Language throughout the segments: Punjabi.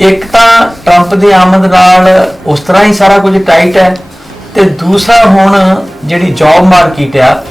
ਇੱਕ ਤਾਂ ਟਰੰਪ ਦੀ ਆਮਦ ਨਾਲ ਉਸ ਤਰ੍ਹਾਂ ਹੀ ਸਾਰਾ ਕੁਝ ਟਾਈਟ ਹੈ ਤੇ ਦੂਸਰਾ ਹੁਣ ਜਿਹੜੀ ਜੌਬ ਮਾਰਕੀਟ ਆ,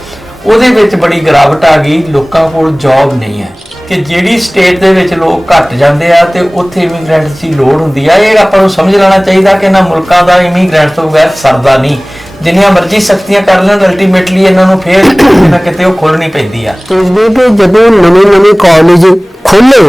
ਉਹਦੇ ਵਿੱਚ ਬੜੀ ਗਿਰਾਵਟ ਆ ਗਈ, ਲੋਕਾਂ ਕੋਲ ਜੌਬ ਨਹੀਂ ਹੈ। ਕਿ ਜਿਹੜੀ ਸਟੇਟ ਦੇ ਵਿੱਚ ਲੋਕ ਘਟ ਜਾਂਦੇ ਆ ਤੇ ਉੱਥੇ ਇਮੀਗ੍ਰੈਂਟਸ ਦੀ ਲੋੜ ਹੁੰਦੀ ਆ, ਇਹ ਆਪਾਂ ਨੂੰ ਸਮਝ ਲੈਣਾ ਚਾਹੀਦਾ ਕਿ ਇਹਨਾਂ ਮੁਲਕਾਂ ਦਾ ਇਮੀਗ੍ਰੈਂਟ ਤੋਂ ਬਗੈਰ ਸਰਦਾ ਨਹੀਂ। ਜਿੰਨੀਆਂ ਮਰਜ਼ੀ ਸਖਤੀਆਂ ਕਰ ਲੈਣ ਅਲਟੀਮੇਟਲੀ ਇਹਨਾਂ ਨੂੰ ਫੇਰ ਕਿਤੇ ਨਾ ਕਿਤੇ ਉਹ ਖੋਲਣੀ ਪੈਂਦੀ ਆ। ਸੋਚਦੇ ਕਿ ਜਦੋਂ ਨਵੇਂ ਨਵੇਂ ਕਾਲਜ ਖੋਲੇ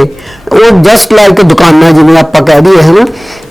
ਉਹ ਜਸਟ ਲਾਈਕ ਦੁਕਾਨਾਂ ਜਿਵੇਂ ਆਪਾਂ ਕਹਿ ਦਈਏ ਹੈ ਨਾ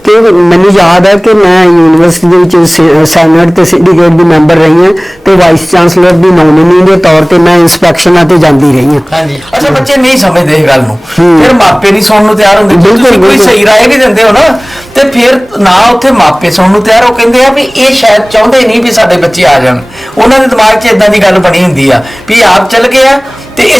ਕਿ ਮੈਨੂੰ ਯਾਦ ਹੈ ਕਿ ਮੈਂ ਯੂਨੀਵਰਸਿਟੀ ਦੇ ਵਿੱਚ ਸੈਨੇਟ ਤੇ ਸਿੰਡੀਕੇਟ ਦੀ ਮੈਂਬਰ ਰਹੀ ਹਾਂ ਤੇ ਵਾਈਸ ਚਾਂਸਲਰ ਦੀ ਨੋਮਿਨੀ ਦੇ ਤੌਰ ਤੇ ਮੈਂ ਇਨਸਪੈਕਸ਼ਨਾਂ ਤੇ ਜਾਂਦੀ ਰਹੀ ਹਾਂ। ਹਾਂਜੀ। ਅੱਛਾ ਬੱਚੇ ਨਹੀਂ ਸਮਝਦੇ ਇਹ ਗੱਲ ਨੂੰ। ਫਿਰ ਮਾਪੇ ਨਹੀਂ ਸੁਣਨ ਨੂੰ ਤਿਆਰ ਹੁੰਦੇ। ਤੁਸੀਂ ਕੋਈ। ਸਹੀ ਰਾਏ ਵੀ ਦਿੰਦੇ ਹੋ ਨਾ ਤੇ ਫਿਰ ਨਾ ਉੱਥੇ ਮਾਪੇ ਸੁਣਨ ਨੂੰ ਤਿਆਰ ਉਹ ਕਹਿੰਦੇ ਆ ਵੀ ਇਹ ਸ਼ਾਇਦ ਚਾਹੁੰਦੇ ਨਹੀਂ ਵੀ ਸਾਡੇ ਬੱਚੇ ਆ ਜਾਣ। ਉਹਨਾਂ ਦੇ ਦਿਮਾਗ 'ਚ ਇਦਾਂ ਦੀ ਗੱਲ ਬਣੀ ਹੁੰਦੀ ਆ ਵੀ ਆਪ ਚੱਲ ਗਏ ਤੇ ਇਹ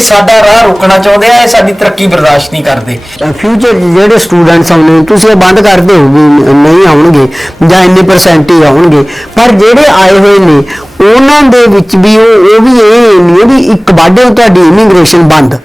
ਸਾਡਾ ਰਾਹ ਰੋਕਣਾ ਚਾਹੁੰਦੇ ਆ, ਇਹ ਸਾਡੀ ਤਰੱਕੀ ਬਰਦਾਸ਼ਤ ਨਹੀਂ ਕਰਦੇ। ਫਿਊਚਰ ਜਿਹੜੇ ਸਟੂਡੈਂਟਸ ਆਉਣੇ ਤੁਸੀਂ ਇਹ ਬੰਦ ਕਰ ਦਿਓ ਨਹੀਂ ਆਉਣਗੇ ਜਾਂ ਇੰਨੇ ਪਰਸੈਂਟ ਹੀ ਆਉਣਗੇ। ਪਰ ਜਿਹੜੇ ਆਏ ਹੋਏ ਨੇ, ਉਹਨਾਂ ਦੇ ਵਿੱਚ ਵੀ ਉਹ ਉਹ ਵੀ ਇਹ ਨਹੀਂ ਵੀ ਇੱਕ ਵਾਢੇ ਤੁਹਾਡੀ ਇਮੀਗ੍ਰੇਸ਼ਨ ਬੰਦ।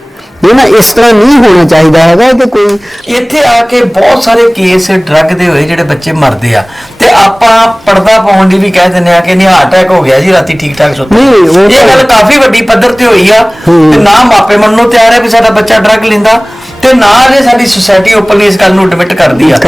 ਇਹ ਨਾ ਇਸ ਤਰ੍ਹਾਂ ਨਹੀਂ ਹੋਣਾ ਚਾਹੀਦਾ ਹੈਗਾ ਕਿ ਕੋਈ ਇੱਥੇ ਆ ਕੇ ਬਹੁਤ ਸਾਰੇ ਕੇਸ ਡਰੱਗ ਦੇ ਹੋਏ ਜਿਹੜੇ ਬੱਚੇ ਮਰਦੇ ਆ। ਤੇ ਆਪਾਂ ਪਰਦਾ ਪਾਉਣ ਦੀ ਵੀ ਕਹਿ ਦਿੰਦੇ ਆ ਕਿ ਨਹੀਂ ਹਾਰਟ ਅਟੈਕ ਹੋ ਗਿਆ ਜੀ ਰਾਤੀ ਠੀਕ ਠਾਕ ਸੁੱਤੇ। ਨਹੀਂ, ਉਹ ਇਹ ਗੱਲ ਕਾਫੀ ਵੱਡੀ ਪੱਧਰ ਤੇ ਹੋਈ ਆ। ਤੇ ਨਾ ਮਾਪੇ ਮੰਨਣ ਨੂੰ ਤਿਆਰ ਹੈ ਵੀ ਸਾਡਾ ਬੱਚਾ ਡਰੱਗ ਲੈਂਦਾ। ਤੇ ਨਾ ਜੇ ਸਾਡੀ ਸੁਸਾਇਟੀ ਓਪਨਲੀ ਇਸ ਗੱਲ ਨੂੰ ਐਡਮਿਟ ਕਰਦੀ ਆ।